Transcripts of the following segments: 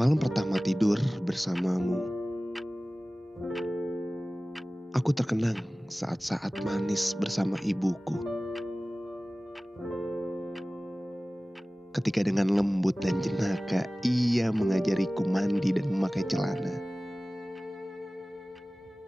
Malam pertama tidur bersamamu. Aku terkenang saat-saat manis bersama ibuku. Ketika dengan lembut dan jenaka ia mengajariku mandi dan memakai celana.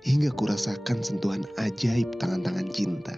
Hingga kurasakan sentuhan ajaib tangan-tangan cinta.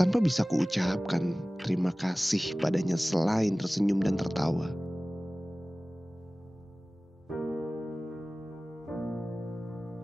Tanpa bisa kuucapkan terima kasih padanya selain tersenyum dan tertawa.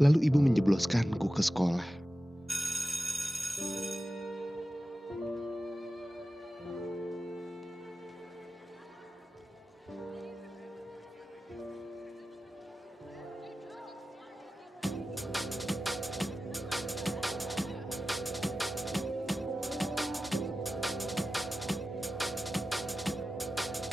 Lalu ibu menjebloskanku ke sekolah.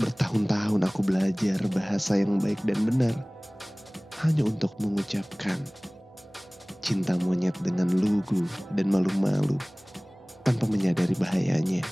Bertahun-tahun aku belajar bahasa yang baik dan benar hanya untuk mengucapkan cinta monyet dengan lugu dan malu-malu tanpa menyadari bahayanya.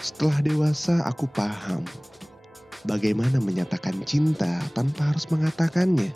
Setelah dewasa, aku paham bagaimana menyatakan cinta tanpa harus mengatakannya.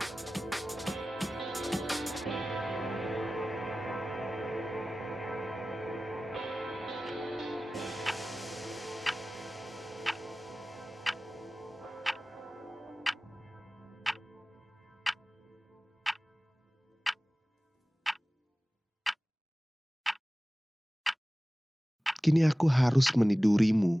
Kini aku harus menidurimu.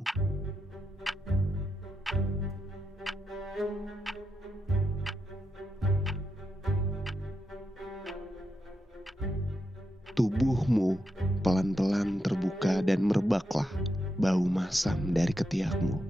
Tubuhmu pelan-pelan terbuka dan merebaklah bau masam dari ketiakmu.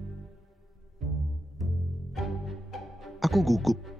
Aku gugup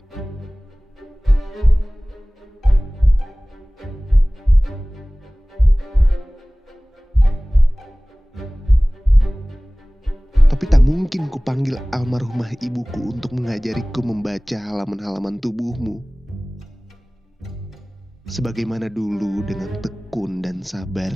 mungkin kupanggil almarhumah ibuku untuk mengajariku membaca halaman-halaman tubuhmu. Sebagaimana dulu dengan tekun dan sabar,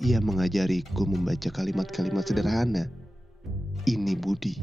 ia mengajariku membaca kalimat-kalimat sederhana. Ini Budi.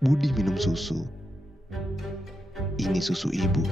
Budi minum susu. Ini susu ibu.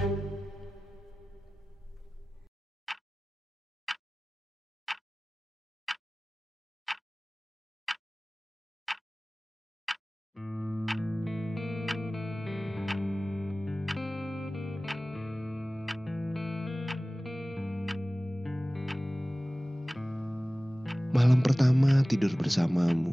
Malam pertama tidur bersamamu.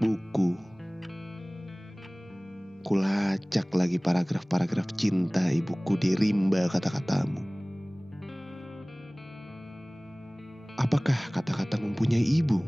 Buku. Kulacak lagi paragraf-paragraf cinta ibuku di rimba kata-katamu. Apakah kata-kata mempunyai ibu?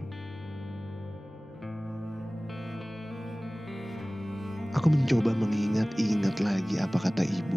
Aku mencoba mengingat-ingat lagi apa kata ibu.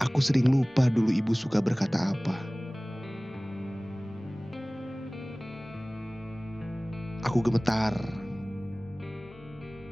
Aku sering lupa dulu ibu suka berkata apa. Aku gemetar.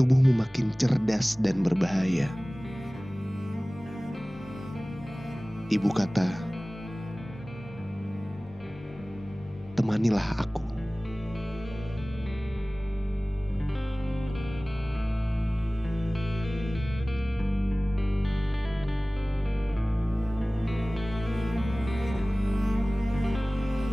Tubuhmu makin cerdas dan berbahaya. Ibu kata, temanilah aku.